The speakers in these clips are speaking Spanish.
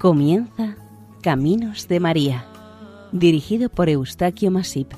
Comienza Caminos de María, dirigido por Eustaquio Masip.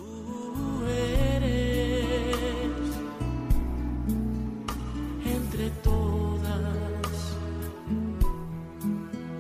entre todas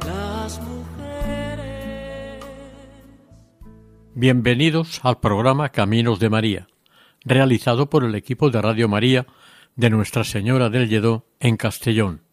las mujeres. Bienvenidos al programa Caminos de María, realizado por el equipo de Radio María de Nuestra Señora del Lledó en Castellón.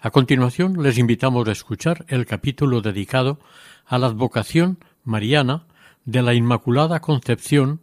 A continuación les invitamos a escuchar el capítulo dedicado a la advocación mariana de la Inmaculada Concepción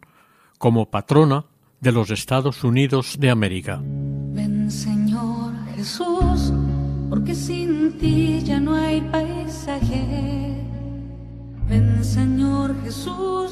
como patrona de los Estados Unidos de América. Ven Señor Jesús, porque sin ti ya no hay paisaje. Ven Señor Jesús,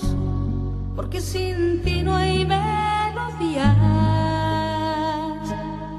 porque sin ti no hay melodías.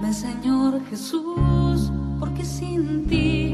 Ven Señor Jesús, porque sin ti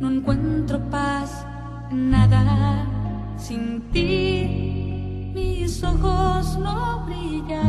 no encuentro paz en nada. Sin ti mis ojos no brillan.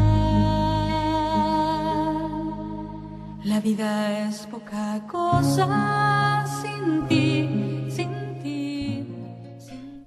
La vida es poca cosa sin ti, sin ti.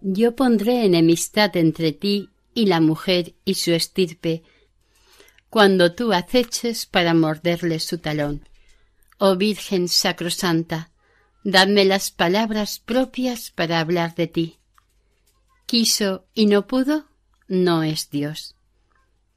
Yo pondré enemistad entre ti y la mujer y su estirpe, cuando tú aceches para morderle su talón. Oh Virgen Sacrosanta, dadme las palabras propias para hablar de ti. Quiso y no pudo, no es Dios.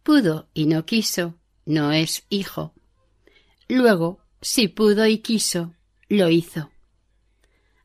Pudo y no quiso, no es Hijo. Luego, si pudo y quiso, lo hizo.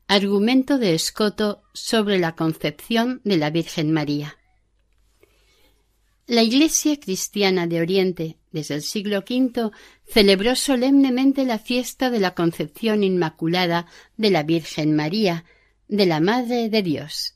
Argumento de Escoto sobre la concepción de la Virgen María. La Iglesia cristiana de Oriente, desde el siglo V, celebró solemnemente la fiesta de la Concepción Inmaculada de la Virgen María, de la Madre de Dios.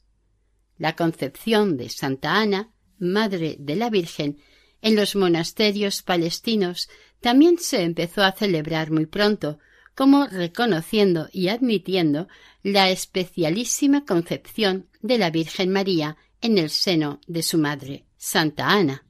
La concepción de Santa Ana, Madre de la Virgen, en los monasterios palestinos también se empezó a celebrar muy pronto, como reconociendo y admitiendo la especialísima concepción de la Virgen María en el seno de su madre, Santa Ana.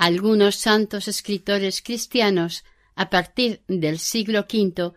Algunos santos escritores cristianos, a partir del siglo V,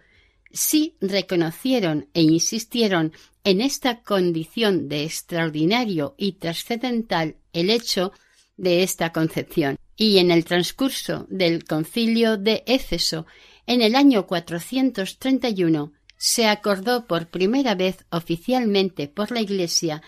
sí reconocieron e insistieron en esta condición de extraordinario y trascendental el hecho de esta concepción. Y en el transcurso del concilio de Éfeso, en el año 431, se acordó por primera vez oficialmente por la Iglesia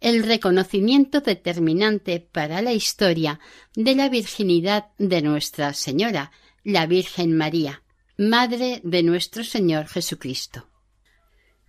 el reconocimiento determinante para la historia de la virginidad de Nuestra Señora, la Virgen María, Madre de nuestro Señor Jesucristo.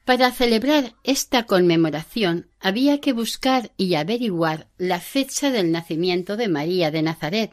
Para celebrar esta conmemoración había que buscar y averiguar la fecha del nacimiento de María de Nazaret,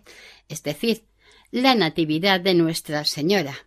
es decir, la Natividad de Nuestra Señora.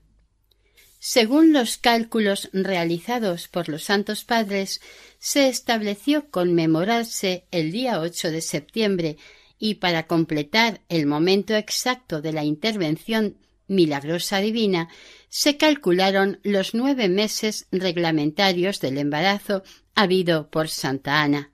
Según los cálculos realizados por los Santos Padres, se estableció conmemorarse el día 8 de septiembre y para completar el momento exacto de la intervención milagrosa divina, se calcularon los nueve meses reglamentarios del embarazo habido por Santa Ana.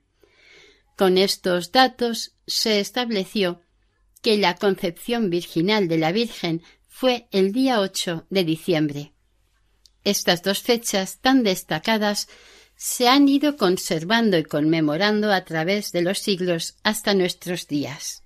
Con estos datos se estableció que la concepción virginal de la Virgen fue el día 8 de diciembre. Estas dos fechas tan destacadas se han ido conservando y conmemorando a través de los siglos hasta nuestros días.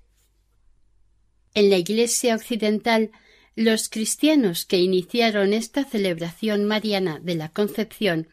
En la Iglesia occidental los cristianos que iniciaron esta celebración mariana de la Concepción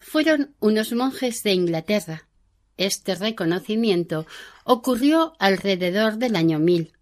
fueron unos monjes de Inglaterra. Este reconocimiento ocurrió alrededor del año mil.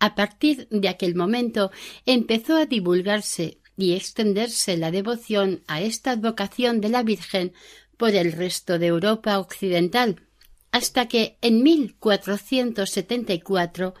A partir de aquel momento empezó a divulgarse y extenderse la devoción a esta advocación de la Virgen por el resto de Europa occidental, hasta que en 1474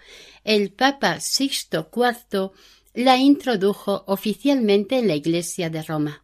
el Papa Sixto IV la introdujo oficialmente en la Iglesia de Roma.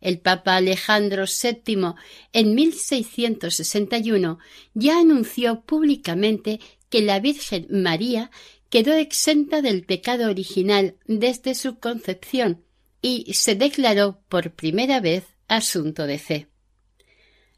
El Papa Alejandro VII en 1661 ya anunció públicamente que la Virgen María quedó exenta del pecado original desde su concepción y se declaró por primera vez asunto de fe.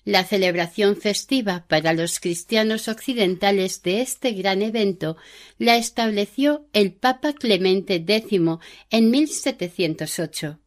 La celebración festiva para los cristianos occidentales de este gran evento la estableció el Papa Clemente X en 1708.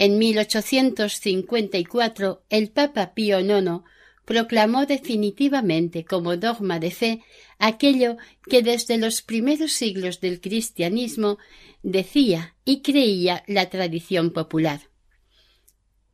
En 1854 el Papa Pío IX proclamó definitivamente como dogma de fe aquello que desde los primeros siglos del cristianismo decía y creía la tradición popular.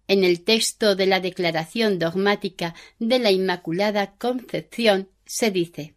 En el texto de la Declaración dogmática de la Inmaculada Concepción se dice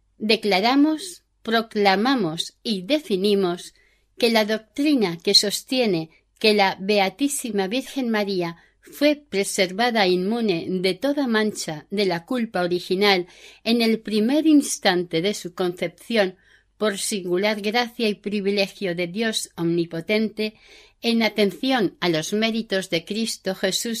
Declaramos, proclamamos y definimos que la doctrina que sostiene que la Beatísima Virgen María fue preservada inmune de toda mancha de la culpa original en el primer instante de su concepción por singular gracia y privilegio de Dios omnipotente, en atención a los méritos de Cristo Jesús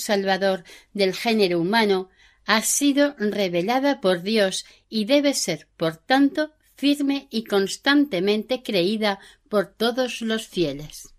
Salvador del género humano, ha sido revelada por Dios y debe ser, por tanto, firme y constantemente creída por todos los fieles.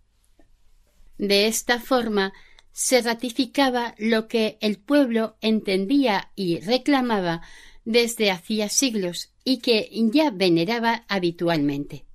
De esta forma se ratificaba lo que el pueblo entendía y reclamaba desde hacía siglos y que ya veneraba habitualmente.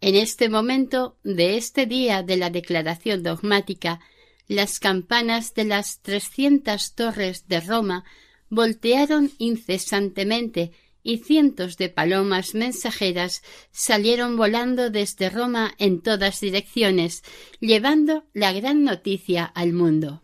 En este momento de este día de la declaración dogmática, las campanas de las trescientas torres de Roma voltearon incesantemente y cientos de palomas mensajeras salieron volando desde Roma en todas direcciones, llevando la gran noticia al mundo.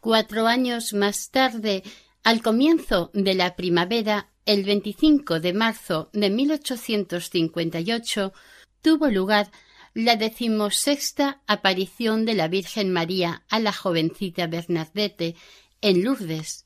Cuatro años más tarde, al comienzo de la primavera, el 25 de marzo de 1858, tuvo lugar la decimosexta aparición de la Virgen María a la jovencita Bernadette en Lourdes,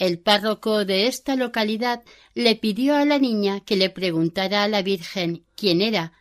el párroco de esta localidad le pidió a la niña que le preguntara a la Virgen quién era,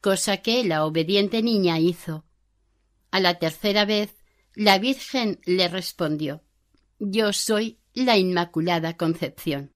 cosa que la obediente niña hizo. A la tercera vez, la Virgen le respondió Yo soy la Inmaculada Concepción.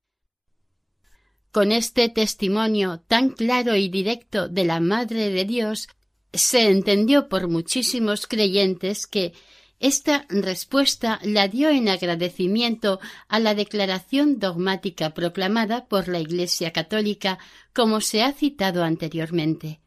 Con este testimonio tan claro y directo de la Madre de Dios, se entendió por muchísimos creyentes que esta respuesta la dio en agradecimiento a la declaración dogmática proclamada por la Iglesia católica, como se ha citado anteriormente.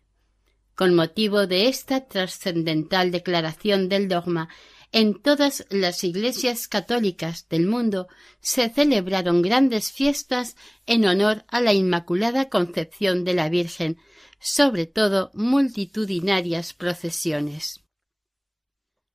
Con motivo de esta trascendental declaración del dogma, en todas las iglesias católicas del mundo se celebraron grandes fiestas en honor a la Inmaculada Concepción de la Virgen, sobre todo multitudinarias procesiones.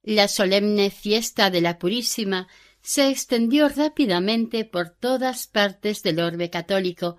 La solemne fiesta de la Purísima se extendió rápidamente por todas partes del orbe católico.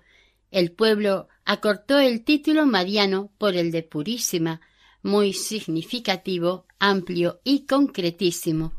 El pueblo acortó el título mariano por el de Purísima, muy significativo, amplio y concretísimo.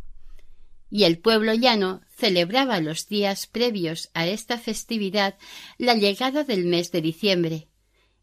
Y el pueblo llano celebraba los días previos a esta festividad la llegada del mes de diciembre.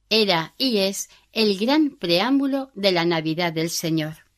Era y es el gran preámbulo de la Navidad del Señor.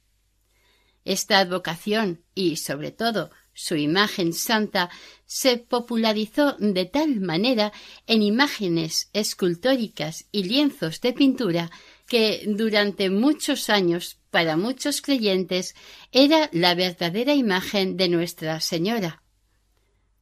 Esta advocación y, sobre todo, su imagen santa se popularizó de tal manera en imágenes escultóricas y lienzos de pintura que durante muchos años para muchos creyentes era la verdadera imagen de Nuestra Señora.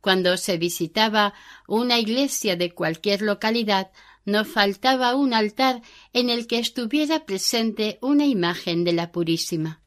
Cuando se visitaba una iglesia de cualquier localidad, no faltaba un altar en el que estuviera presente una imagen de la Purísima.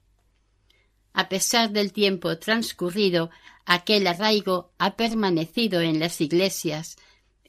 A pesar del tiempo transcurrido, aquel arraigo ha permanecido en las iglesias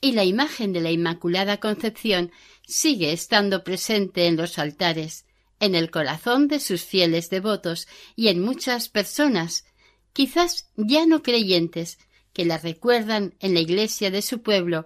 y la imagen de la Inmaculada Concepción sigue estando presente en los altares, en el corazón de sus fieles devotos y en muchas personas, quizás ya no creyentes, que la recuerdan en la iglesia de su pueblo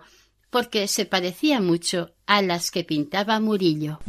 porque se parecía mucho a las que pintaba Murillo.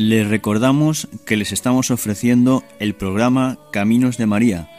Les recordamos que les estamos ofreciendo el programa Caminos de María,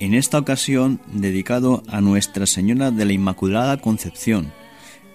en esta ocasión dedicado a Nuestra Señora de la Inmaculada Concepción,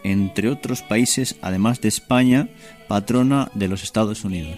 entre otros países, además de España, patrona de los Estados Unidos.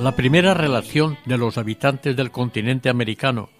La primera relación de los habitantes del continente americano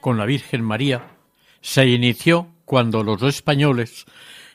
con la Virgen María se inició cuando los españoles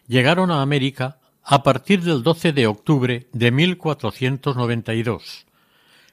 llegaron a América a partir del 12 de octubre de 1492,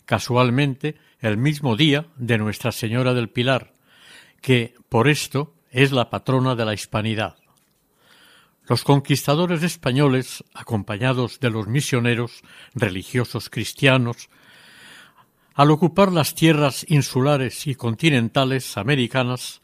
casualmente el mismo día de Nuestra Señora del Pilar, que por esto es la patrona de la hispanidad. Los conquistadores españoles, acompañados de los misioneros religiosos cristianos, al ocupar las tierras insulares y continentales americanas,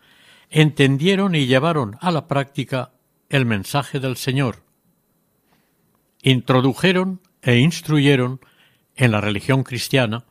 entendieron y llevaron a la práctica el mensaje del Señor. Introdujeron e instruyeron en la religión cristiana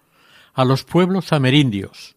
a los pueblos amerindios.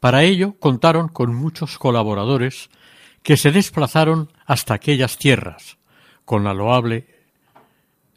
Para ello contaron con muchos colaboradores que se desplazaron hasta aquellas tierras, con la loable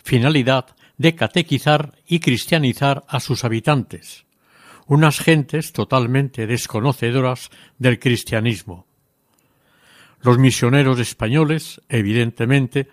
finalidad de catequizar y cristianizar a sus habitantes unas gentes totalmente desconocedoras del cristianismo. Los misioneros españoles, evidentemente,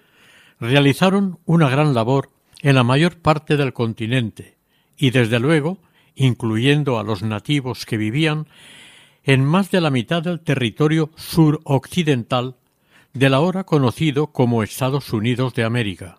realizaron una gran labor en la mayor parte del continente y, desde luego, incluyendo a los nativos que vivían en más de la mitad del territorio suroccidental del ahora conocido como Estados Unidos de América.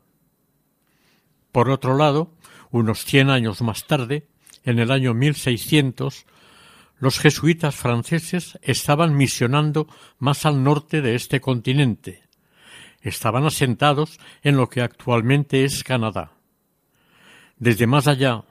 Por otro lado, unos cien años más tarde, en el año 1600, los jesuitas franceses estaban misionando más al norte de este continente. Estaban asentados en lo que actualmente es Canadá. Desde más allá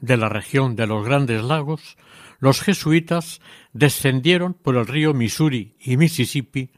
de la región de los Grandes Lagos, los jesuitas descendieron por el río Missouri y Mississippi,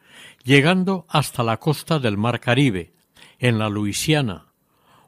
llegando hasta la costa del Mar Caribe, en la Luisiana,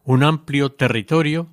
un amplio territorio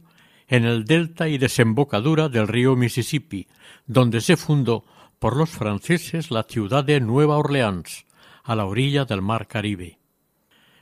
en el delta y desembocadura del río Mississippi, donde se fundó por los franceses la ciudad de Nueva Orleans, a la orilla del mar Caribe.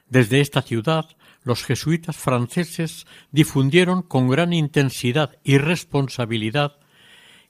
Desde esta ciudad, los jesuitas franceses difundieron con gran intensidad y responsabilidad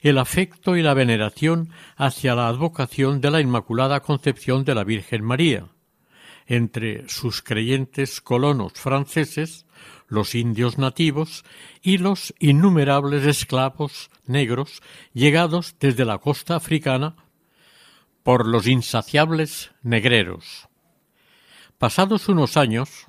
el afecto y la veneración hacia la advocación de la Inmaculada Concepción de la Virgen María. Entre sus creyentes colonos franceses los indios nativos y los innumerables esclavos negros llegados desde la costa africana por los insaciables negreros. Pasados unos años,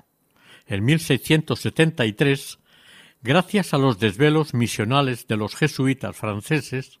en 1673, gracias a los desvelos misionales de los jesuitas franceses,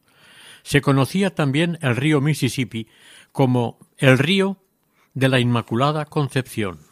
se conocía también el río Mississippi como el río de la Inmaculada Concepción.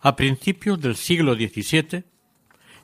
A principios del siglo XVII,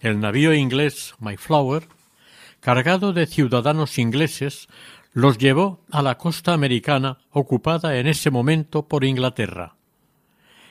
el navío inglés Mayflower, cargado de ciudadanos ingleses, los llevó a la costa americana ocupada en ese momento por Inglaterra.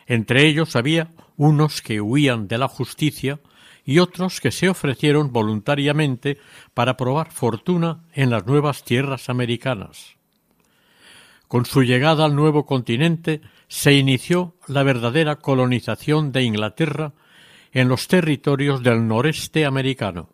Entre ellos había unos que huían de la justicia y otros que se ofrecieron voluntariamente para probar fortuna en las nuevas tierras americanas. Con su llegada al nuevo continente se inició la verdadera colonización de Inglaterra en los territorios del noreste americano.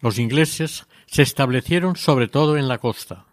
Los ingleses se establecieron sobre todo en la costa.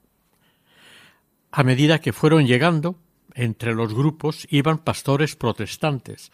A medida que fueron llegando, entre los grupos iban pastores protestantes,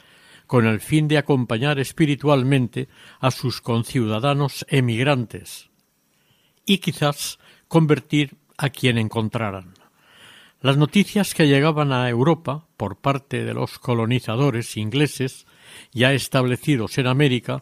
con el fin de acompañar espiritualmente a sus conciudadanos emigrantes y quizás convertir a quien encontraran. Las noticias que llegaban a Europa por parte de los colonizadores ingleses ya establecidos en América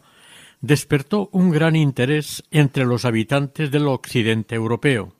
despertó un gran interés entre los habitantes del occidente europeo,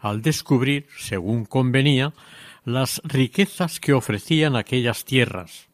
al descubrir, según convenía, las riquezas que ofrecían aquellas tierras.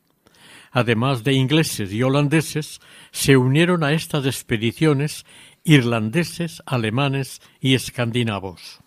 Además de ingleses y holandeses, se unieron a estas expediciones irlandeses, alemanes y escandinavos.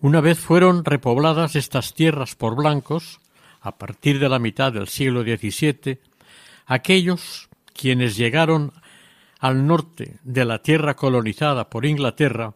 Una vez fueron repobladas estas tierras por blancos, a partir de la mitad del siglo XVII, aquellos quienes llegaron al norte de la tierra colonizada por Inglaterra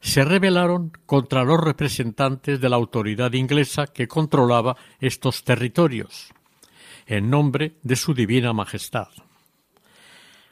se rebelaron contra los representantes de la autoridad inglesa que controlaba estos territorios, en nombre de su divina majestad.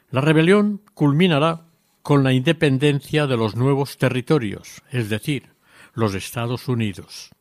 La rebelión culminará con la independencia de los nuevos territorios, es decir, los Estados Unidos.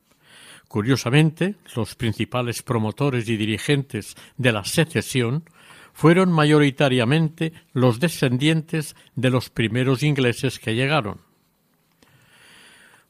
Curiosamente, los principales promotores y dirigentes de la secesión fueron mayoritariamente los descendientes de los primeros ingleses que llegaron.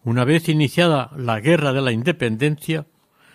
Una vez iniciada la Guerra de la Independencia,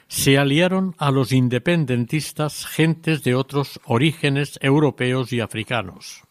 se aliaron a los independentistas gentes de otros orígenes europeos y africanos.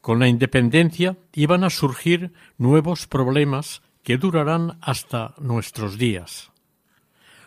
Con la independencia iban a surgir nuevos problemas que durarán hasta nuestros días.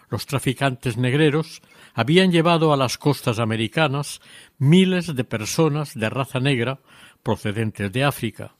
Los traficantes negreros habían llevado a las costas americanas miles de personas de raza negra procedentes de África,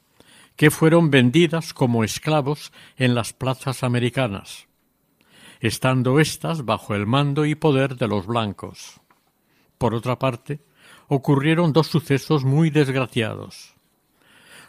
que fueron vendidas como esclavos en las plazas americanas, estando éstas bajo el mando y poder de los blancos. Por otra parte, ocurrieron dos sucesos muy desgraciados,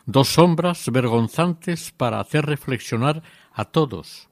dos sombras vergonzantes para hacer reflexionar a todos,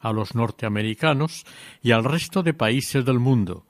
a los norteamericanos y al resto de países del mundo,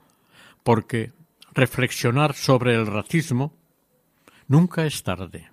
porque reflexionar sobre el racismo nunca es tarde.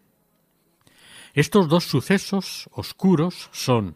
Estos dos sucesos oscuros son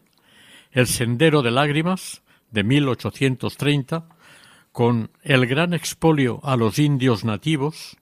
El Sendero de Lágrimas de 1830, con el gran expolio a los indios nativos,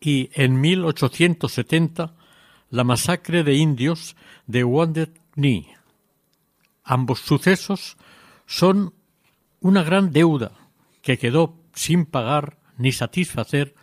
y en 1870 la masacre de indios de Wounded Knee. Ambos sucesos son una gran deuda que quedó sin pagar ni satisfacer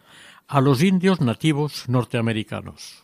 a los indios nativos norteamericanos.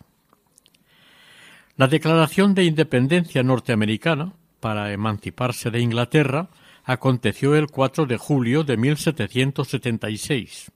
La Declaración de Independencia norteamericana para emanciparse de Inglaterra aconteció el 4 de julio de 1776.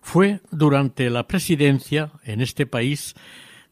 Fue durante la presidencia en este país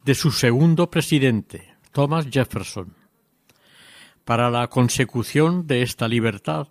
de su segundo presidente, Thomas Jefferson. Para la consecución de esta libertad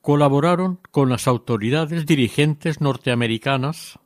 colaboraron con las autoridades dirigentes norteamericanas,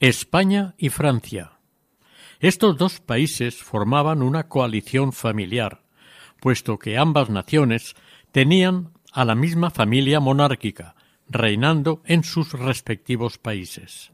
España y Francia. Estos dos países formaban una coalición familiar, puesto que ambas naciones tenían a la misma familia monárquica, reinando en sus respectivos países.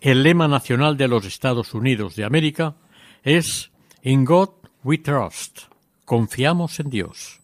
El lema nacional de los Estados Unidos de América es In God we trust. Confiamos en Dios.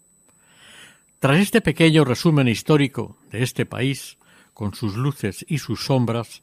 Tras este pequeño resumen histórico de este país, con sus luces y sus sombras,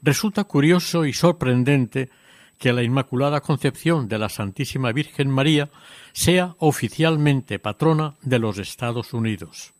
resulta curioso y sorprendente que la Inmaculada Concepción de la Santísima Virgen María sea oficialmente patrona de los Estados Unidos.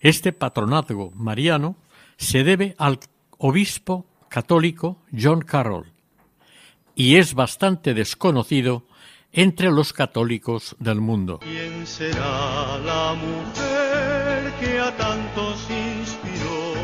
Este patronazgo mariano se debe al obispo católico John Carroll y es bastante desconocido entre los católicos del mundo. ¿Quién será la mujer que a tantos inspiró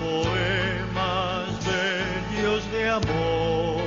poemas bellos de amor?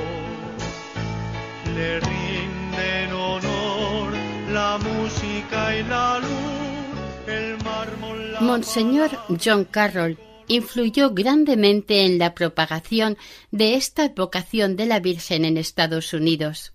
Le rinden honor la música y la luz, el mármol. La Monseñor John Carroll influyó grandemente en la propagación de esta vocación de la Virgen en Estados Unidos.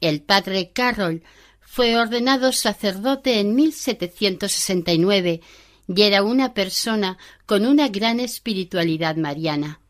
El padre Carroll fue ordenado sacerdote en 1769 y era una persona con una gran espiritualidad mariana.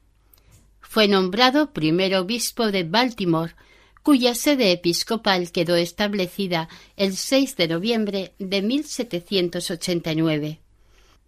Fue nombrado primer obispo de Baltimore, cuya sede episcopal quedó establecida el 6 de noviembre de 1789.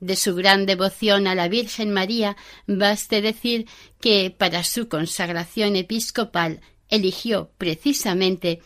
De su gran devoción a la Virgen María, baste decir que para su consagración episcopal eligió precisamente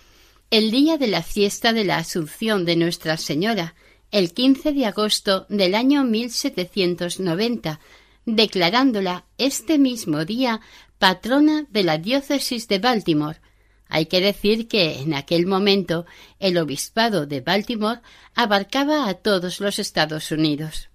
el día de la fiesta de la Asunción de Nuestra Señora, el 15 de agosto del año 1790, declarándola este mismo día patrona de la diócesis de Baltimore. Hay que decir que en aquel momento el obispado de Baltimore abarcaba a todos los Estados Unidos.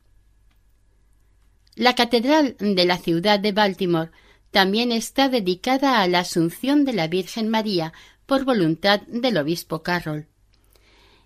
La catedral de la ciudad de Baltimore también está dedicada a la Asunción de la Virgen María por voluntad del obispo Carroll.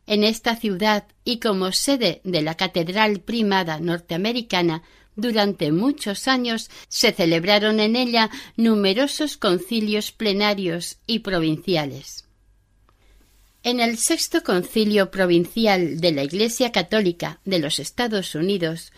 En esta ciudad y como sede de la Catedral Primada norteamericana, durante muchos años se celebraron en ella numerosos concilios plenarios y provinciales. En el sexto concilio provincial de la Iglesia Católica de los Estados Unidos,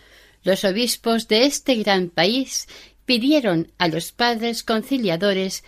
los obispos de este gran país pidieron a los padres conciliadores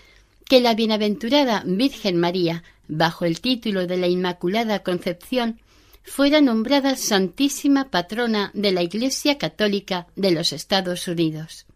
que la bienaventurada Virgen María, bajo el título de la Inmaculada Concepción, fuera nombrada Santísima Patrona de la Iglesia Católica de los Estados Unidos.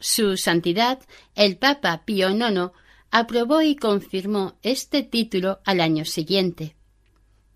Su Santidad, el Papa Pío IX, aprobó y confirmó este título al año siguiente.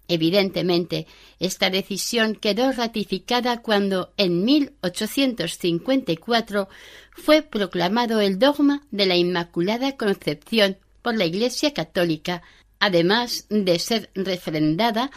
Evidentemente, esta decisión quedó ratificada cuando en 1854 fue proclamado el dogma de la Inmaculada Concepción por la Iglesia Católica, además de ser refrendada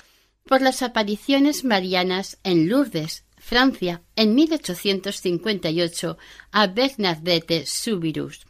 por las apariciones marianas en Lourdes, Francia, en 1858 a Bernadette Subirus.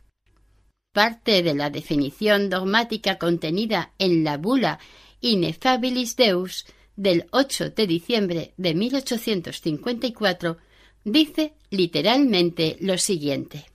Parte de la definición dogmática contenida en la bula Ineffabilis Deus del 8 de diciembre de 1854 dice literalmente lo siguiente.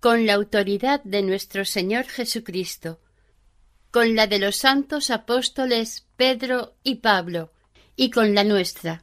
Con la autoridad de nuestro Señor Jesucristo, con la de los santos apóstoles Pedro y Pablo, y con la nuestra,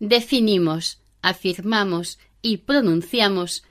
definimos, afirmamos y pronunciamos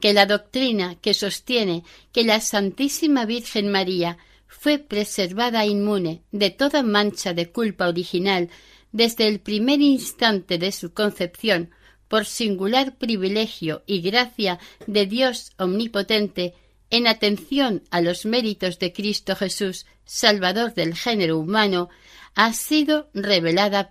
que la doctrina que sostiene que la Santísima Virgen María fue preservada inmune de toda mancha de culpa original desde el primer instante de su concepción por singular privilegio y gracia de Dios omnipotente en atención a los méritos de Cristo Jesús, Salvador del género humano, ha sido revelada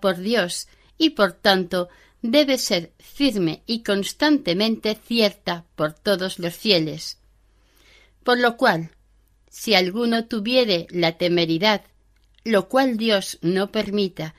por Dios y por tanto debe ser firme y constantemente cierta por todos los fieles. Por lo cual, si alguno tuviere la temeridad, lo cual Dios no permita,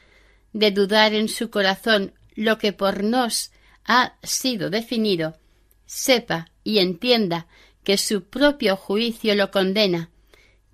de dudar en su corazón lo que por nos ha sido definido, sepa y entienda que su propio juicio lo condena,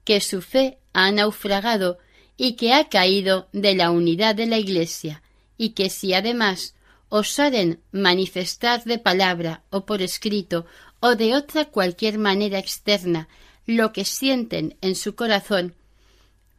que su fe ha naufragado y que ha caído de la unidad de la Iglesia, y que si además osaren manifestar de palabra o por escrito o de otra cualquier manera externa lo que sienten en su corazón,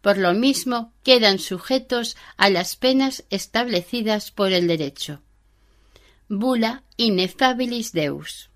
por lo mismo quedan sujetos a las penas establecidas por el derecho. Bula Ineffabilis Deus.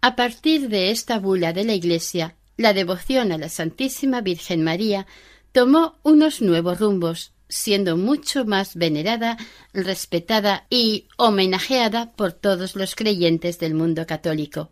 A partir de esta bula de la Iglesia, la devoción a la Santísima Virgen María tomó unos nuevos rumbos, siendo mucho más venerada, respetada y homenajeada por todos los creyentes del mundo católico.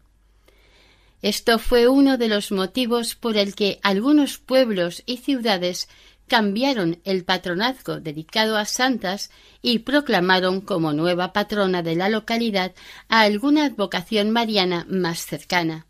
Esto fue uno de los motivos por el que algunos pueblos y ciudades cambiaron el patronazgo dedicado a santas y proclamaron como nueva patrona de la localidad a alguna advocación mariana más cercana.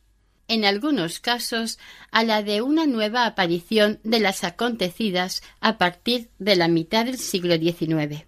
En algunos casos, a la de una nueva aparición de las acontecidas a partir de la mitad del siglo XIX.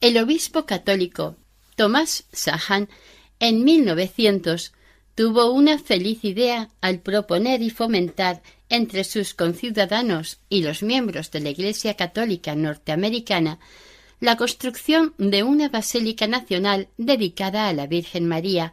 El obispo católico Tomás Sahan en 1900 tuvo una feliz idea al proponer y fomentar entre sus conciudadanos y los miembros de la Iglesia Católica norteamericana la construcción de una basílica nacional dedicada a la Virgen María,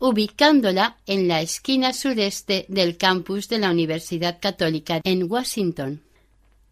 ubicándola en la esquina sureste del campus de la Universidad Católica en Washington.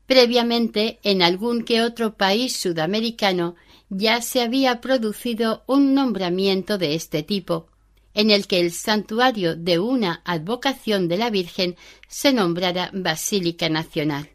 Previamente, en algún que otro país sudamericano ya se había producido un nombramiento de este tipo, en el que el santuario de una advocación de la Virgen se nombrara Basílica Nacional.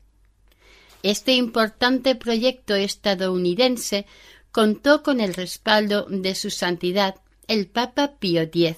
Este importante proyecto estadounidense contó con el respaldo de su santidad el Papa Pío X.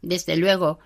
Desde luego,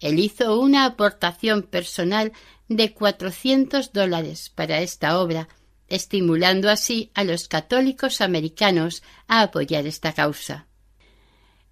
él hizo una aportación personal de cuatrocientos dólares para esta obra, estimulando así a los católicos americanos a apoyar esta causa.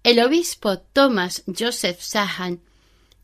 El obispo Thomas Joseph Sahan,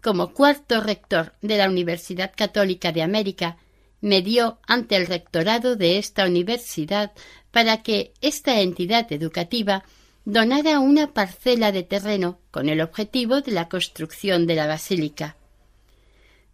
como cuarto rector de la Universidad Católica de América, me dio ante el rectorado de esta universidad para que esta entidad educativa donara una parcela de terreno con el objetivo de la construcción de la basílica.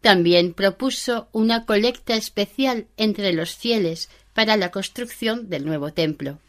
También propuso una colecta especial entre los fieles para la construcción del nuevo templo.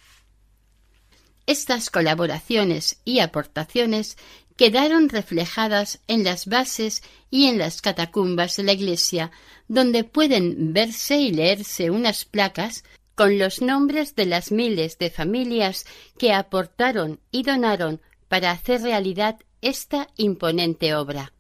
Estas colaboraciones y aportaciones quedaron reflejadas en las bases y en las catacumbas de la iglesia, donde pueden verse y leerse unas placas con los nombres de las miles de familias que aportaron y donaron para hacer realidad esta imponente obra.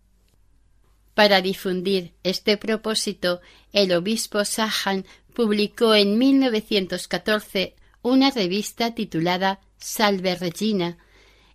Para difundir este propósito, el obispo Sahan publicó en 1914 una revista titulada Salve Regina,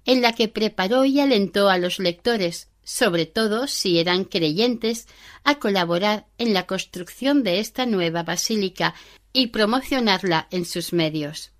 en la que preparó y alentó a los lectores, sobre todo si eran creyentes, a colaborar en la construcción de esta nueva basílica y promocionarla en sus medios.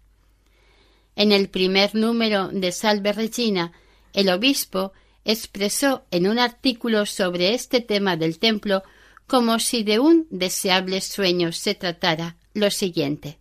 En el primer número de Salve Regina, el obispo expresó en un artículo sobre este tema del templo como si de un deseable sueño se tratara lo siguiente.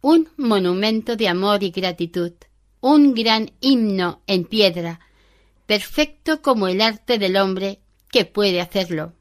Un monumento de amor y gratitud, un gran himno en piedra, perfecto como el arte del hombre que puede hacerlo,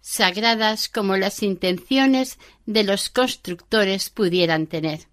sagradas como las intenciones de los constructores pudieran tener.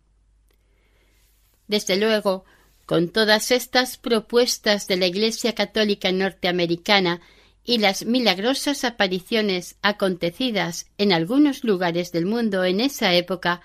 Desde luego, con todas estas propuestas de la Iglesia Católica norteamericana y las milagrosas apariciones acontecidas en algunos lugares del mundo en esa época,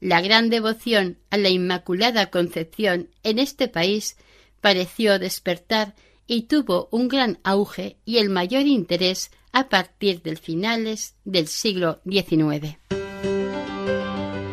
la gran devoción a la Inmaculada Concepción en este país pareció despertar y tuvo un gran auge y el mayor interés a partir del finales del siglo XIX.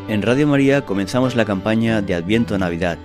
En Radio María comenzamos la campaña de Adviento Navidad.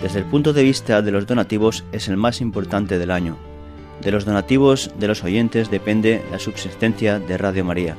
Desde el punto de vista de los donativos es el más importante del año. De los donativos de los oyentes depende la subsistencia de Radio María.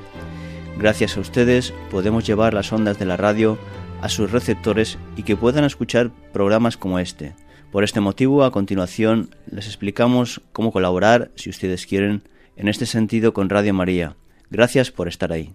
Gracias a ustedes podemos llevar las ondas de la radio a sus receptores y que puedan escuchar programas como este por este motivo, a continuación, les explicamos cómo colaborar, si ustedes quieren, en este sentido con Radio María. Gracias por estar ahí.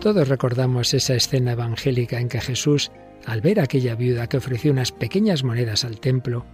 Todos recordamos esa escena evangélica en que Jesús, al ver a aquella viuda que ofreció unas pequeñas monedas al templo,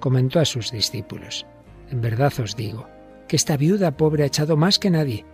comentó a sus discípulos, En verdad os digo, que esta viuda pobre ha echado más que nadie,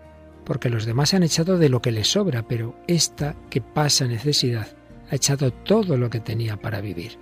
porque los demás han echado de lo que les sobra, pero esta que pasa necesidad ha echado todo lo que tenía para vivir.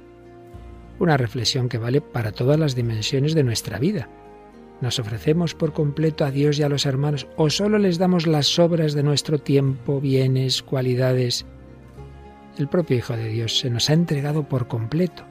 Una reflexión que vale para todas las dimensiones de nuestra vida. ¿Nos ofrecemos por completo a Dios y a los hermanos o solo les damos las sobras de nuestro tiempo, bienes, cualidades? El propio Hijo de Dios se nos ha entregado por completo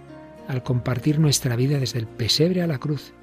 al compartir nuestra vida desde el pesebre a la cruz.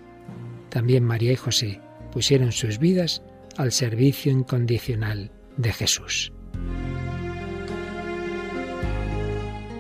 También María y José pusieron sus vidas al servicio incondicional de Jesús.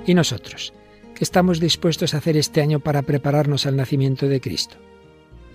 ¿Y nosotros? ¿Qué estamos dispuestos a hacer este año para prepararnos al nacimiento de Cristo?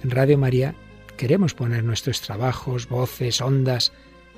En Radio María queremos poner nuestros trabajos, voces, ondas,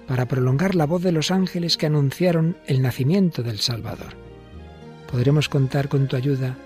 para prolongar la voz de los ángeles que anunciaron el nacimiento del Salvador. ¿Podremos contar con tu ayuda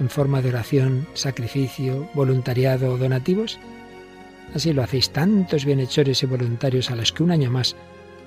en forma de oración, sacrificio, voluntariado o donativos? Así lo hacéis tantos bienhechores y voluntarios a los que un año más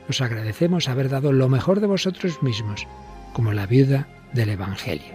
os agradecemos haber dado lo mejor de vosotros mismos, como la viuda del Evangelio.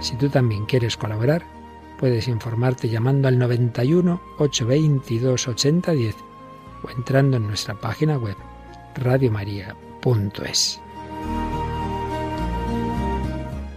Si tú también quieres colaborar, puedes informarte llamando al 91 822 8010 o entrando en nuestra página web radiomaria.es.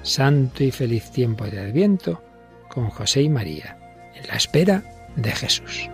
Santo y feliz tiempo de Adviento con José y María, en la espera de Jesús.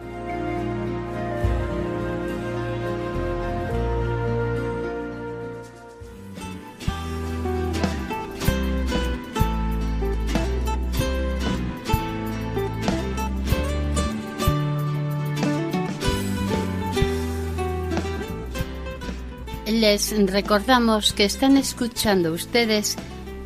Les recordamos que están escuchando ustedes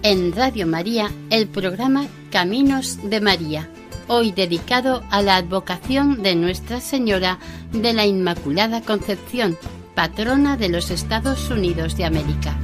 en Radio María el programa Caminos de María, hoy dedicado a la advocación de Nuestra Señora de la Inmaculada Concepción, patrona de los Estados Unidos de América.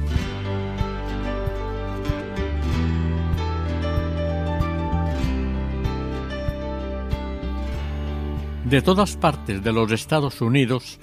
De todas partes de los Estados Unidos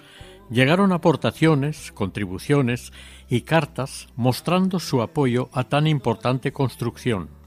llegaron aportaciones, contribuciones y cartas mostrando su apoyo a tan importante construcción.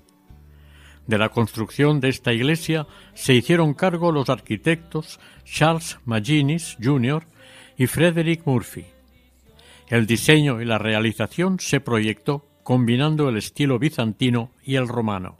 De la construcción de esta iglesia se hicieron cargo los arquitectos Charles Maginis Jr. y Frederick Murphy. El diseño y la realización se proyectó combinando el estilo bizantino y el romano.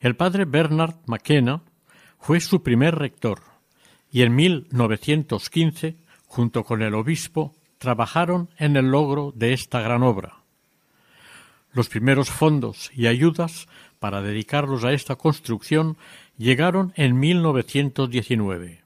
El padre Bernard McKenna fue su primer rector y en 1915 junto con el obispo, trabajaron en el logro de esta gran obra. Los primeros fondos y ayudas para dedicarlos a esta construcción llegaron en 1919.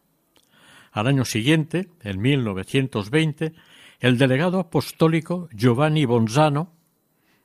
Al año siguiente, en 1920, el delegado apostólico Giovanni Bonzano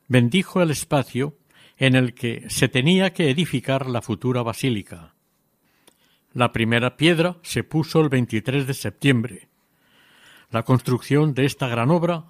bendijo el espacio en el que se tenía que edificar la futura basílica. La primera piedra se puso el 23 de septiembre. La construcción de esta gran obra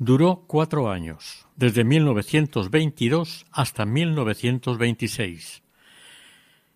duró cuatro años, desde 1922 hasta 1926.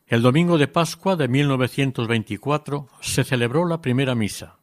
El domingo de Pascua de 1924 se celebró la primera misa,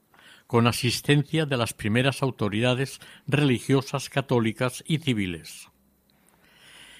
con asistencia de las primeras autoridades religiosas católicas y civiles.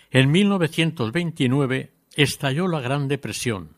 En 1929 estalló la Gran Depresión,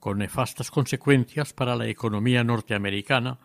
con nefastas consecuencias para la economía norteamericana,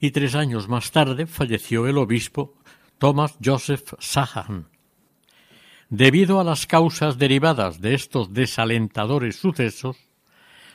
y tres años más tarde falleció el obispo Thomas Joseph Sahan. Debido a las causas derivadas de estos desalentadores sucesos,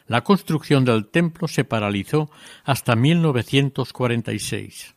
la construcción del templo se paralizó hasta 1946.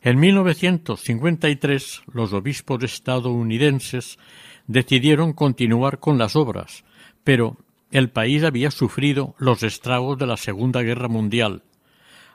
En 1953 los obispos estadounidenses decidieron continuar con las obras, pero el país había sufrido los estragos de la Segunda Guerra Mundial,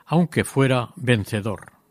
aunque fuera vencedor.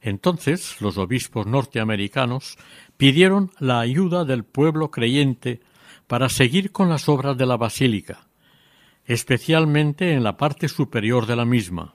Entonces los obispos norteamericanos pidieron la ayuda del pueblo creyente para seguir con las obras de la basílica, especialmente en la parte superior de la misma.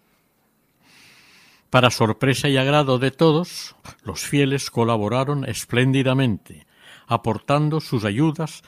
Para sorpresa y agrado de todos, los fieles colaboraron espléndidamente, aportando sus ayudas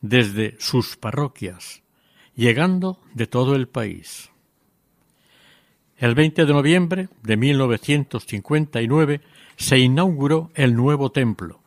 desde sus parroquias, llegando de todo el país. El 20 de noviembre de 1959 se inauguró el nuevo templo,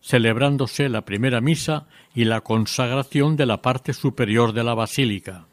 celebrándose la primera misa y la consagración de la parte superior de la basílica.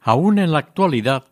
Aún en la actualidad,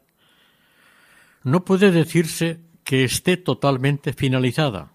no puede decirse que esté totalmente finalizada.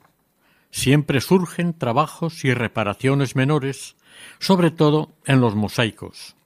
Siempre surgen trabajos y reparaciones menores sobre todo en los mosaicos.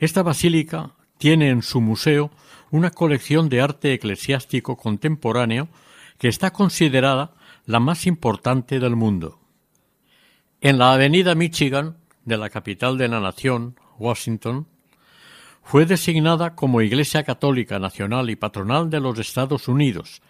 Esta basílica tiene en su museo una colección de arte eclesiástico contemporáneo que está considerada la más importante del mundo. En la avenida Michigan de la capital de la nación, Washington, fue designada como Iglesia Católica Nacional y Patronal de los Estados Unidos,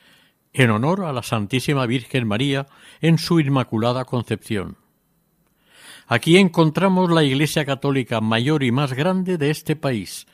en honor a la Santísima Virgen María en su Inmaculada Concepción. Aquí encontramos la Iglesia católica mayor y más grande de este país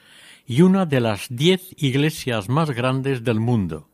y una de las diez iglesias más grandes del mundo.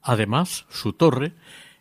Además, su torre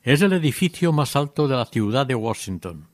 es el edificio más alto de la ciudad de Washington.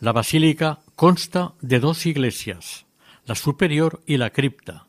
La basílica consta de dos iglesias, la superior y la cripta.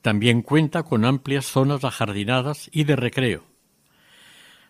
También cuenta con amplias zonas ajardinadas y de recreo.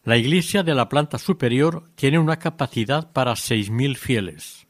La iglesia de la planta superior tiene una capacidad para seis mil fieles.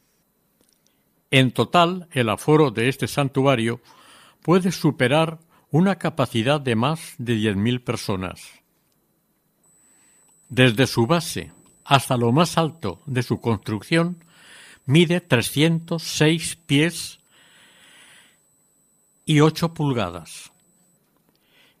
En total, el aforo de este santuario puede superar una capacidad de más de diez mil personas. Desde su base hasta lo más alto de su construcción mide 306 pies y 8 pulgadas.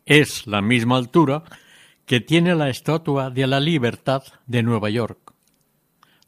Es la misma altura que tiene la Estatua de la Libertad de Nueva York,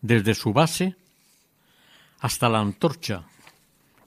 desde su base hasta la antorcha,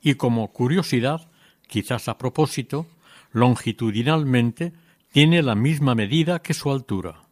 y como curiosidad, quizás a propósito, longitudinalmente tiene la misma medida que su altura.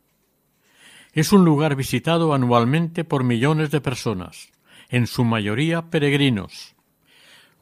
Es un lugar visitado anualmente por millones de personas, en su mayoría peregrinos.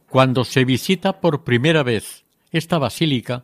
Cuando se visita por primera vez esta basílica,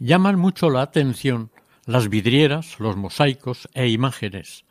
llaman mucho la atención las vidrieras, los mosaicos e imágenes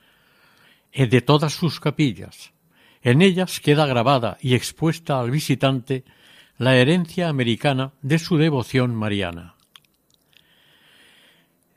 de todas sus capillas. En ellas queda grabada y expuesta al visitante la herencia americana de su devoción mariana.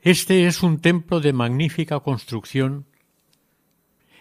Este es un templo de magnífica construcción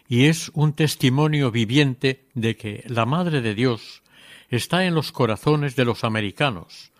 y es un testimonio viviente de que la Madre de Dios está en los corazones de los americanos,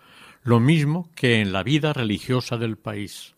lo mismo que en la vida religiosa del país.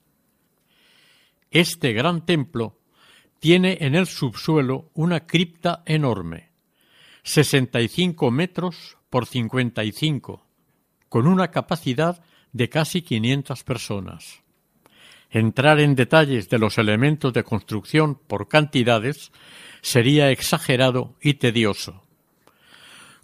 Este gran templo tiene en el subsuelo una cripta enorme, 65 metros por 55, con una capacidad de casi 500 personas. Entrar en detalles de los elementos de construcción por cantidades sería exagerado y tedioso.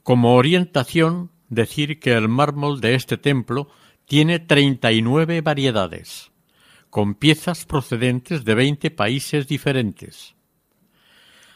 Como orientación, decir que el mármol de este templo tiene 39 variedades con piezas procedentes de veinte países diferentes.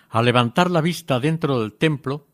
Al levantar la vista dentro del templo,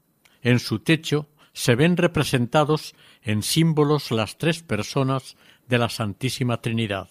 en su techo se ven representados en símbolos las tres personas de la Santísima Trinidad.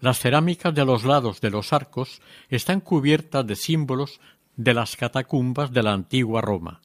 Las cerámicas de los lados de los arcos están cubiertas de símbolos de las catacumbas de la antigua Roma.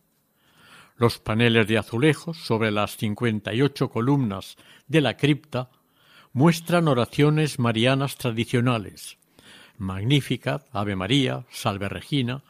Los paneles de azulejos sobre las cincuenta y ocho columnas de la cripta muestran oraciones marianas tradicionales, Magnificat, Ave María, Salve Regina,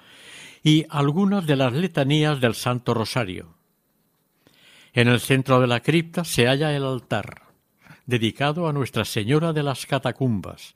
y algunas de las letanías del Santo Rosario. En el centro de la cripta se halla el altar, dedicado a Nuestra Señora de las Catacumbas,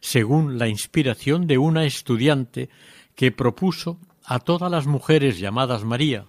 según la inspiración de una estudiante que propuso a todas las mujeres llamadas María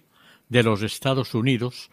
de los Estados Unidos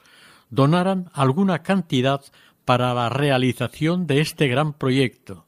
donaran alguna cantidad para la realización de este gran proyecto.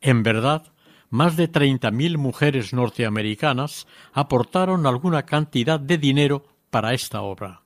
En verdad, más de treinta mil mujeres norteamericanas aportaron alguna cantidad de dinero para esta obra.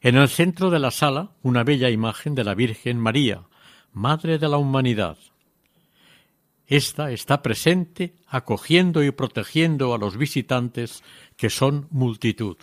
En el centro de la sala, una bella imagen de la Virgen María, Madre de la Humanidad. Esta está presente acogiendo y protegiendo a los visitantes, que son multitud.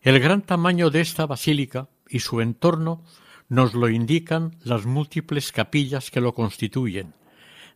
El gran tamaño de esta basílica y su entorno nos lo indican las múltiples capillas que lo constituyen,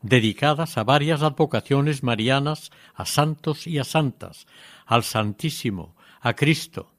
dedicadas a varias advocaciones marianas, a santos y a santas, al Santísimo, a Cristo,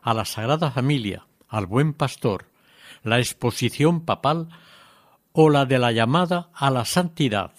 a la Sagrada Familia, al Buen Pastor, la exposición papal o la de la llamada a la santidad.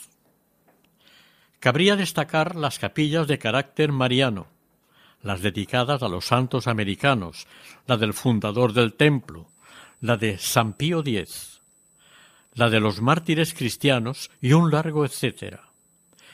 Cabría destacar las capillas de carácter mariano, las dedicadas a los santos americanos, la del fundador del templo, la de San Pío X, la de los mártires cristianos y un largo etcétera.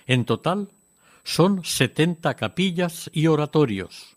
En total son setenta capillas y oratorios,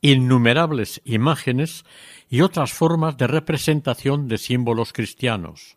innumerables imágenes y otras formas de representación de símbolos cristianos.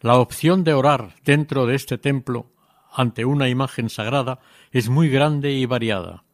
La opción de orar dentro de este templo ante una imagen sagrada es muy grande y variada.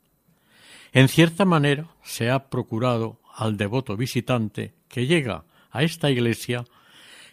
En cierta manera se ha procurado al devoto visitante que llega a esta iglesia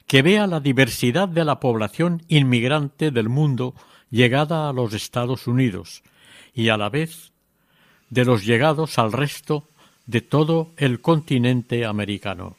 que vea la diversidad de la población inmigrante del mundo llegada a los Estados Unidos y a la vez de los llegados al resto de todo el continente americano.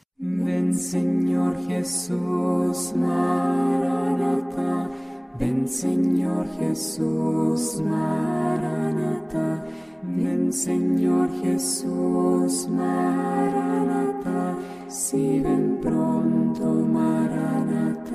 Ven Señor Jesús, Maranata. Ven Señor Jesús, Maranata. Si ven pronto, Maranata.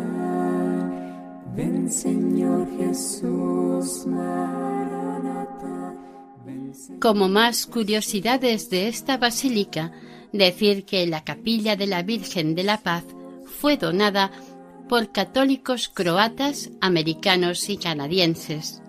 Ven Señor Jesús, Maranata. Como más curiosidades de esta basílica, decir que la capilla de la Virgen de la Paz fue donada por católicos croatas, americanos y canadienses.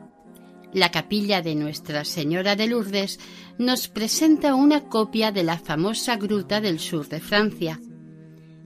La capilla de Nuestra Señora de Lourdes nos presenta una copia de la famosa gruta del sur de Francia.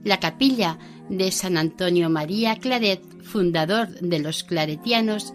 La capilla de San Antonio María Claret, fundador de los claretianos,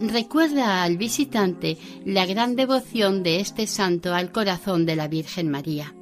recuerda al visitante la gran devoción de este santo al corazón de la Virgen María.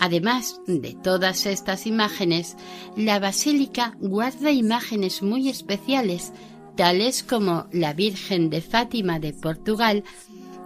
Además de todas estas imágenes, la basílica guarda imágenes muy especiales tales como la Virgen de Fátima de Portugal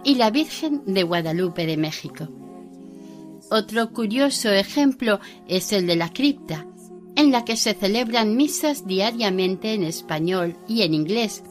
y la Virgen de Guadalupe de México. Otro curioso ejemplo es el de la cripta, en la que se celebran misas diariamente en español y en inglés.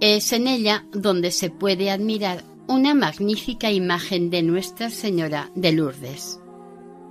Es en ella donde se puede admirar una magnífica imagen de Nuestra Señora de Lourdes.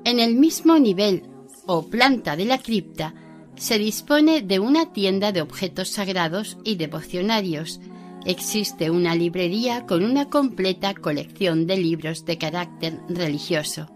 En el mismo nivel o planta de la cripta se dispone de una tienda de objetos sagrados y devocionarios. Existe una librería con una completa colección de libros de carácter religioso.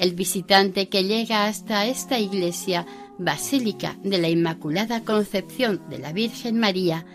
El visitante que llega hasta esta iglesia basílica de la Inmaculada Concepción de la Virgen María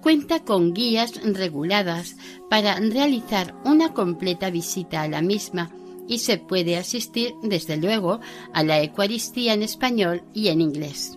cuenta con guías reguladas para realizar una completa visita a la misma y se puede asistir, desde luego, a la Eucaristía en español y en inglés.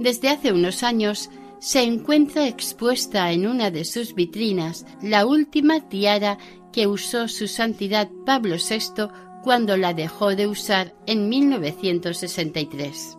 Desde hace unos años se encuentra expuesta en una de sus vitrinas la última tiara que usó su santidad Pablo VI cuando la dejó de usar en 1963.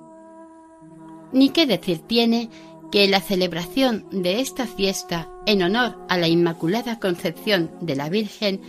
Ni qué decir tiene que la celebración de esta fiesta en honor a la Inmaculada Concepción de la Virgen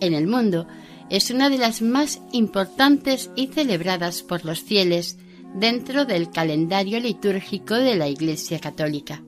en el mundo es una de las más importantes y celebradas por los fieles dentro del calendario litúrgico de la Iglesia Católica.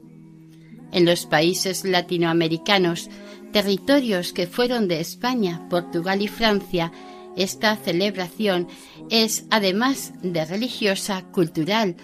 En los países latinoamericanos, territorios que fueron de España, Portugal y Francia, esta celebración es, además de religiosa, cultural,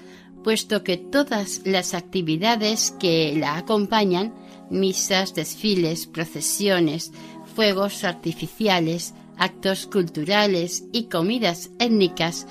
puesto que todas las actividades que la acompañan, misas, desfiles, procesiones, fuegos artificiales, actos culturales y comidas étnicas,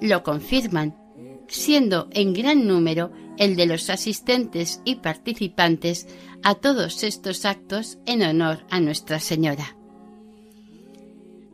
lo confirman, siendo en gran número el de los asistentes y participantes a todos estos actos en honor a Nuestra Señora.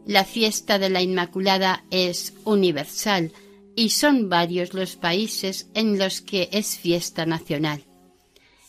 La fiesta de la Inmaculada es universal y son varios los países en los que es fiesta nacional.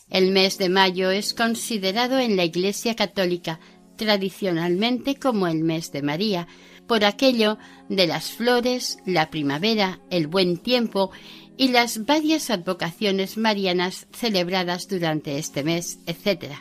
El mes de mayo es considerado en la Iglesia Católica tradicionalmente como el mes de María, por aquello de las flores, la primavera, el buen tiempo y las varias advocaciones marianas celebradas durante este mes, etc.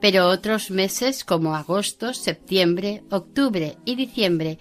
Pero otros meses como agosto, septiembre, octubre y diciembre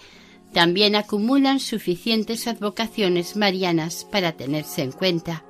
también acumulan suficientes advocaciones marianas para tenerse en cuenta.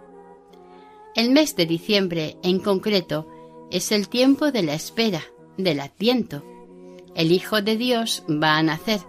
El mes de diciembre, en concreto, es el tiempo de la espera, del Adviento. El Hijo de Dios va a nacer,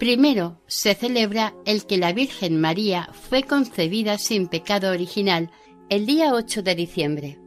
Primero se celebra el que la Virgen María fue concebida sin pecado original el día 8 de diciembre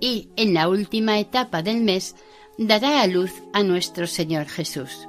y en la última etapa del mes dará a luz a nuestro Señor Jesús.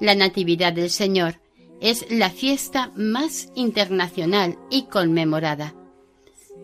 La Natividad del Señor es la fiesta más internacional y conmemorada.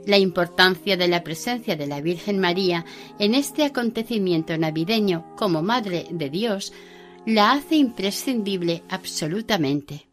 La importancia de la presencia de la Virgen María en este acontecimiento navideño como Madre de Dios la hace imprescindible absolutamente.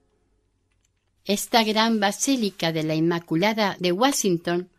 Esta gran basílica de la Inmaculada de Washington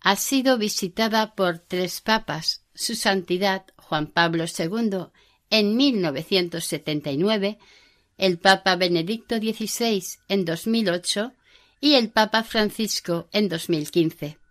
ha sido visitada por tres papas, su santidad Juan Pablo II en 1979, el Papa Benedicto XVI en 2008 y el Papa Francisco en 2015.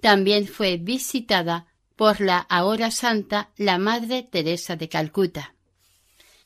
También fue visitada por la ahora santa la Madre Teresa de Calcuta.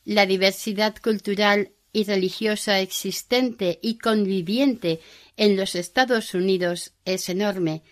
La diversidad cultural y religiosa existente y conviviente en los Estados Unidos es enorme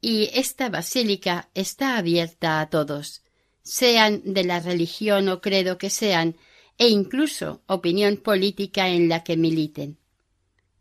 y esta basílica está abierta a todos, sean de la religión o credo que sean, e incluso opinión política en la que militen.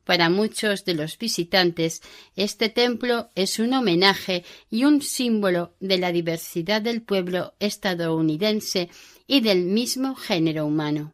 Para muchos de los visitantes, este templo es un homenaje y un símbolo de la diversidad del pueblo estadounidense y del mismo género humano.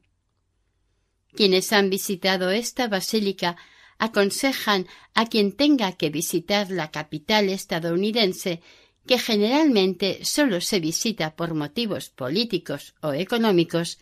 Quienes han visitado esta basílica aconsejan a quien tenga que visitar la capital estadounidense que generalmente solo se visita por motivos políticos o económicos,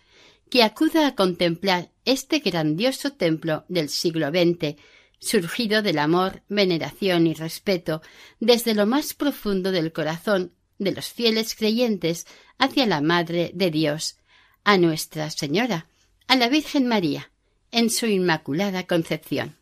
que acuda a contemplar este grandioso templo del siglo XX, surgido del amor, veneración y respeto desde lo más profundo del corazón de los fieles creyentes hacia la Madre de Dios, a Nuestra Señora, a la Virgen María, en su Inmaculada Concepción.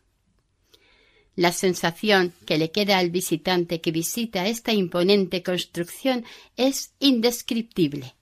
La sensación que le queda al visitante que visita esta imponente construcción es indescriptible.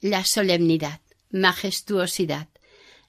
La solemnidad, majestuosidad,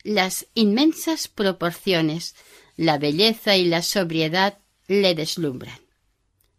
las inmensas proporciones, la belleza y la sobriedad le deslumbran.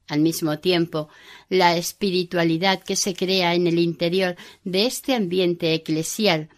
Al mismo tiempo, la espiritualidad que se crea en el interior de este ambiente eclesial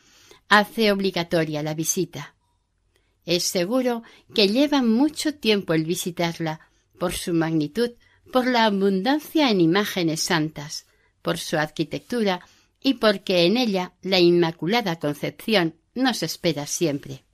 hace obligatoria la visita. Es seguro que lleva mucho tiempo el visitarla, por su magnitud, por la abundancia en imágenes santas, por su arquitectura y porque en ella la Inmaculada Concepción nos espera siempre.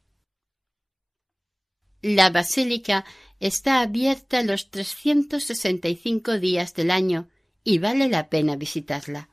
La basílica está abierta los 365 días del año y vale la pena visitarla.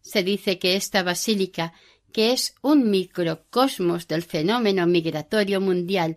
Se dice que esta basílica, que es un microcosmos del fenómeno migratorio mundial,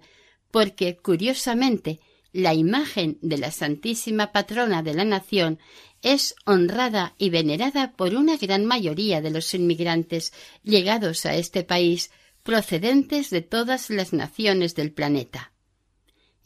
porque, curiosamente, la imagen de la Santísima Patrona de la Nación es honrada y venerada por una gran mayoría de los inmigrantes llegados a este país procedentes de todas las naciones del planeta.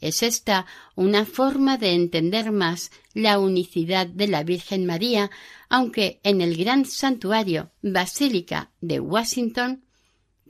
Es esta una forma de entender más la unicidad de la Virgen María, aunque en el gran santuario Basílica de Washington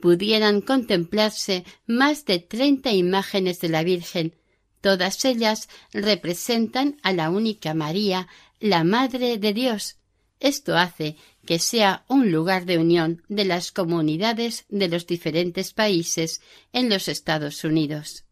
pudieran contemplarse más de treinta imágenes de la Virgen. Todas ellas representan a la única María, la Madre de Dios. Esto hace que sea un lugar de unión de las comunidades de los diferentes países en los Estados Unidos.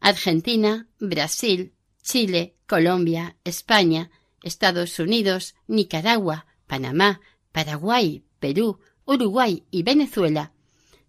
Argentina, Brasil, Chile, Colombia, España, Estados Unidos, Nicaragua, Panamá, Paraguay, Perú, Uruguay y Venezuela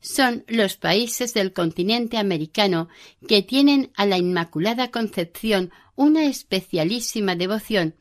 son los países del continente americano que tienen a la Inmaculada Concepción una especialísima devoción,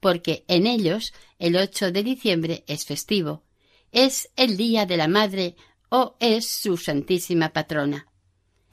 porque en ellos el 8 de diciembre es festivo, es el Día de la Madre o es su Santísima Patrona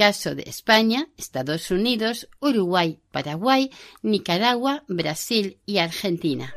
caso de España, Estados Unidos, Uruguay, Paraguay, Nicaragua, Brasil y Argentina.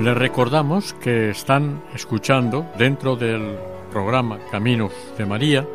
Les recordamos que están escuchando dentro del programa Caminos de María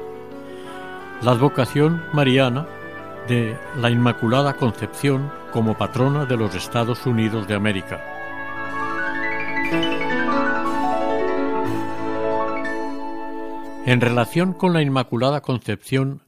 la advocación mariana de la Inmaculada Concepción como patrona de los Estados Unidos de América. En relación con la Inmaculada Concepción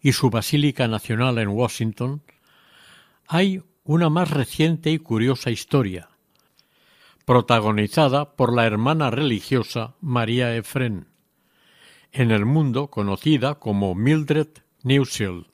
y su Basílica Nacional en Washington, hay una más reciente y curiosa historia, protagonizada por la hermana religiosa María Efren, en el mundo conocida como Mildred Neusiel,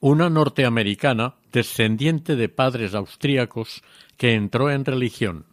una norteamericana descendiente de padres austríacos que entró en religión.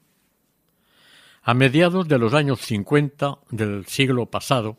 A mediados de los años 50 del siglo pasado,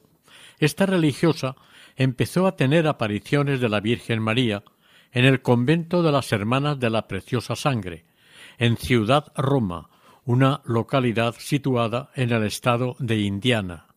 esta religiosa empezó a tener apariciones de la Virgen María en el convento de las Hermanas de la Preciosa Sangre, en Ciudad Roma, una localidad situada en el estado de Indiana.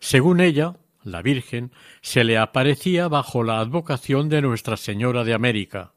Según ella, la Virgen se le aparecía bajo la advocación de Nuestra Señora de América,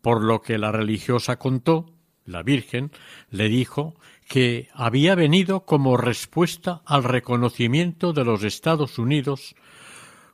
por lo que la religiosa contó, la Virgen le dijo que había venido como respuesta al reconocimiento de los Estados Unidos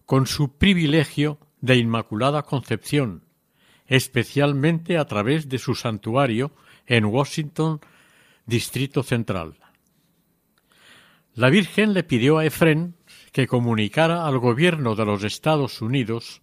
con su privilegio de Inmaculada Concepción, especialmente a través de su santuario en Washington, Distrito Central. La Virgen le pidió a Efren que comunicara al gobierno de los Estados Unidos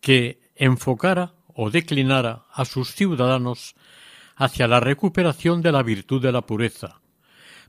que enfocara o declinara a sus ciudadanos hacia la recuperación de la virtud de la pureza,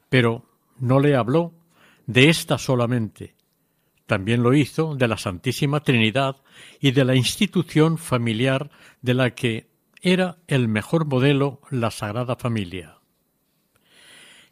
pero no le habló de ésta solamente. También lo hizo de la Santísima Trinidad y de la institución familiar de la que era el mejor modelo la Sagrada Familia.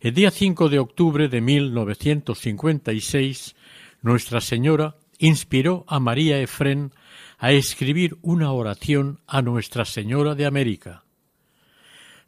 El día 5 de octubre de 1956, Nuestra Señora inspiró a María Efren a escribir una oración a Nuestra Señora de América,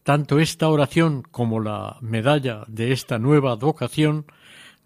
tanto esta oración como la medalla de esta nueva advocación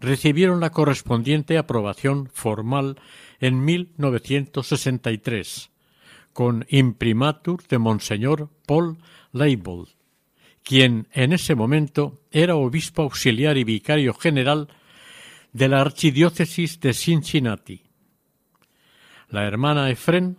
recibieron la correspondiente aprobación formal en 1963, con imprimatur de Monseñor Paul Leibold, quien en ese momento era obispo auxiliar y vicario general de la archidiócesis de Cincinnati. La hermana Efren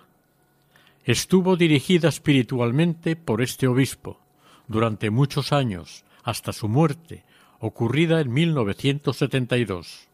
estuvo dirigida espiritualmente por este obispo, durante muchos años, hasta su muerte, ocurrida en 1972.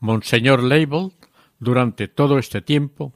Monseñor Label, durante todo este tiempo,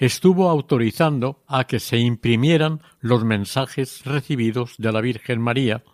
estuvo autorizando a que se imprimieran los mensajes recibidos de la Virgen María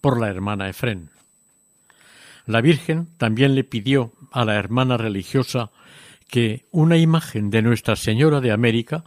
por la hermana Efren. La Virgen también le pidió a la hermana religiosa que una imagen de Nuestra Señora de América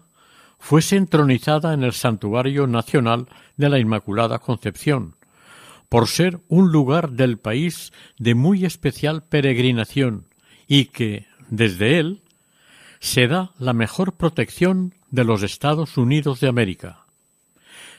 fuese entronizada en el Santuario Nacional de la Inmaculada Concepción, por ser un lugar del país de muy especial peregrinación y que, desde él, se da la mejor protección de los Estados Unidos de América.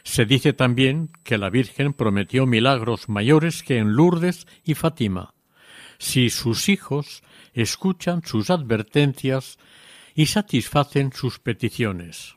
Se dice también que la Virgen prometió milagros mayores que en Lourdes y Fátima, si sus hijos escuchan sus advertencias y satisfacen sus peticiones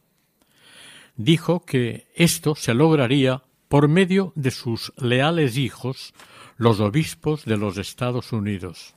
dijo que esto se lograría por medio de sus leales hijos, los obispos de los Estados Unidos.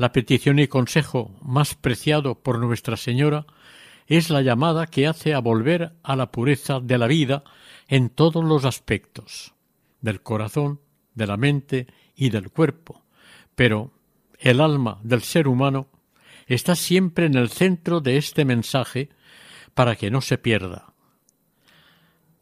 La petición y consejo más preciado por Nuestra Señora es la llamada que hace a volver a la pureza de la vida en todos los aspectos, del corazón, de la mente y del cuerpo, pero el alma del ser humano está siempre en el centro de este mensaje para que no se pierda.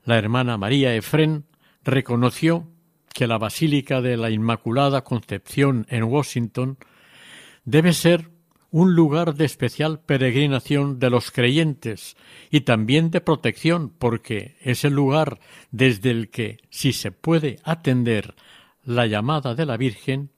La hermana María Efren reconoció que la Basílica de la Inmaculada Concepción en Washington debe ser un lugar de especial peregrinación de los creyentes y también de protección, porque es el lugar desde el que, si se puede atender la llamada de la Virgen,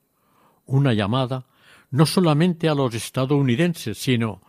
una llamada no solamente a los estadounidenses, sino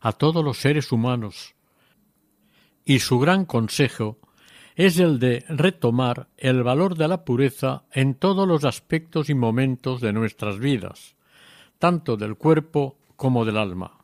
a todos los seres humanos. Y su gran consejo es el de retomar el valor de la pureza en todos los aspectos y momentos de nuestras vidas, tanto del cuerpo como del alma.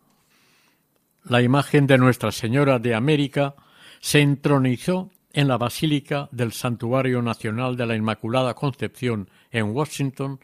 La imagen de Nuestra Señora de América se entronizó en la Basílica del Santuario Nacional de la Inmaculada Concepción en Washington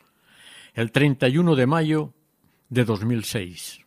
el 31 de mayo de 2006.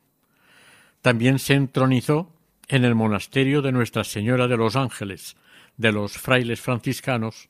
También se entronizó en el monasterio de Nuestra Señora de los Ángeles, de los frailes franciscanos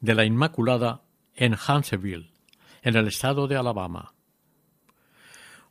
de la Inmaculada en Huntsville, en el estado de Alabama.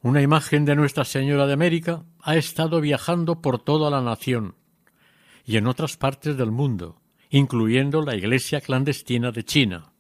Una imagen de Nuestra Señora de América ha estado viajando por toda la nación y en otras partes del mundo, incluyendo la Iglesia clandestina de China.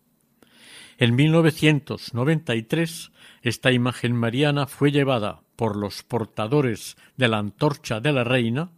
En 1993, esta imagen mariana fue llevada por los portadores de la antorcha de la reina,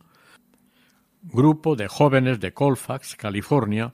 grupo de jóvenes de Colfax, California,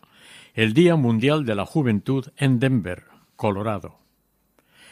el Día Mundial de la Juventud en Denver, Colorado.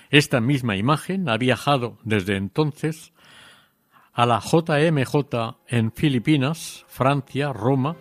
Esta misma imagen ha viajado desde entonces a la JMJ en Filipinas, Francia, Roma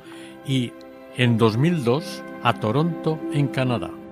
y en 2002 a Toronto, en Canadá.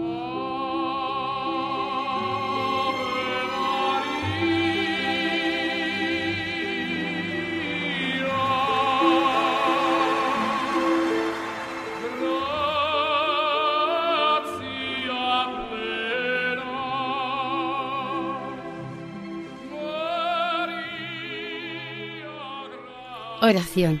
Oración.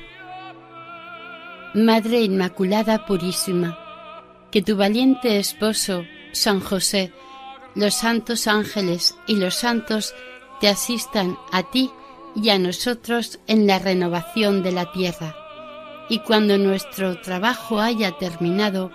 Madre Inmaculada Purísima, que tu valiente esposo, San José, los santos ángeles y los santos te asistan a ti y a nosotros en la renovación de la tierra. Y cuando nuestro trabajo haya terminado,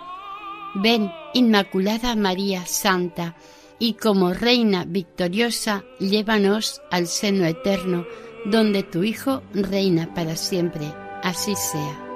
ven, Inmaculada María Santa, y como Reina victoriosa, llévanos al seno eterno donde tu Hijo reina para siempre. Así sea.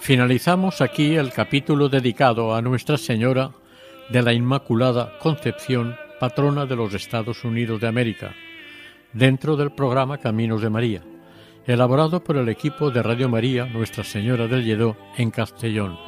Finalizamos aquí el capítulo dedicado a Nuestra Señora de la Inmaculada Concepción, patrona de los Estados Unidos de América, dentro del programa Caminos de María, elaborado por el equipo de Radio María Nuestra Señora del Lledó en Castellón.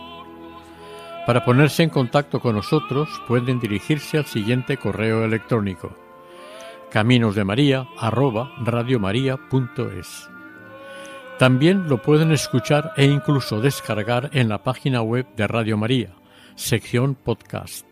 Para ponerse en contacto con nosotros pueden dirigirse al siguiente correo electrónico caminosdemaria@radiomaria.es. También lo pueden escuchar e incluso descargar en la página web de Radio María, sección podcast,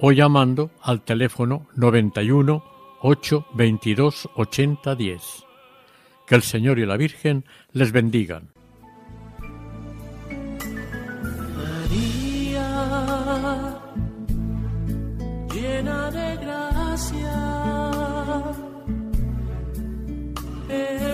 o llamando al teléfono 91 822 8010. Que el Señor y la Virgen les bendigan.